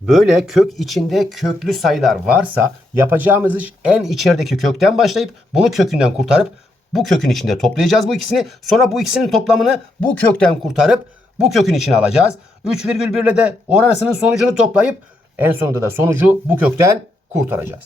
Böyle kök içinde köklü sayılar varsa yapacağımız iş en içerideki kökten başlayıp bunu kökünden kurtarıp bu kökün içinde toplayacağız bu ikisini. Sonra bu ikisinin toplamını bu kökten kurtarıp bu kökün içine alacağız. 3,1 ile de orasının sonucunu toplayıp en sonunda da sonucu bu kökten kurtaracağız.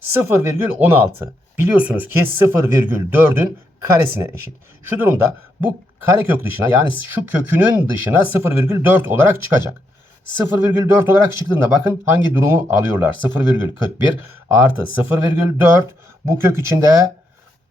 0,16 biliyorsunuz ki 0,4'ün karesine eşit. Şu durumda bu karekök dışına yani şu kökünün dışına 0,4 olarak çıkacak. 0,4 olarak çıktığında bakın hangi durumu alıyorlar. 0,41 artı 0,4 bu kök içinde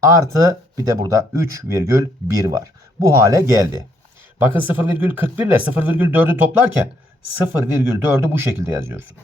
artı bir de burada 3,1 var. Bu hale geldi. Bakın 0,41 ile 0,4'ü toplarken 0,4'ü bu şekilde yazıyorsun.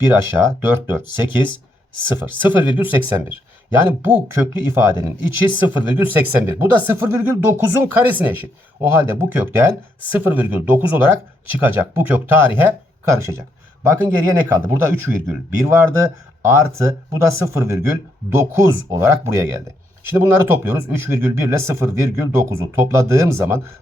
1 aşağı 4 4 8 0 0,81. Yani bu köklü ifadenin içi 0,81. Bu da 0,9'un karesine eşit. O halde bu kökten 0,9 olarak çıkacak. Bu kök tarihe karışacak. Bakın geriye ne kaldı? Burada 3,1 vardı. Artı bu da 0,9 olarak buraya geldi. Şimdi bunları topluyoruz. 3,1 ile 0,9'u topladığım zaman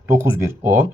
9 1 10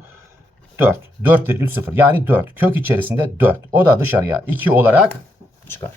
4. 4,0 yani 4. Kök içerisinde 4. O da dışarıya 2 olarak çıkar.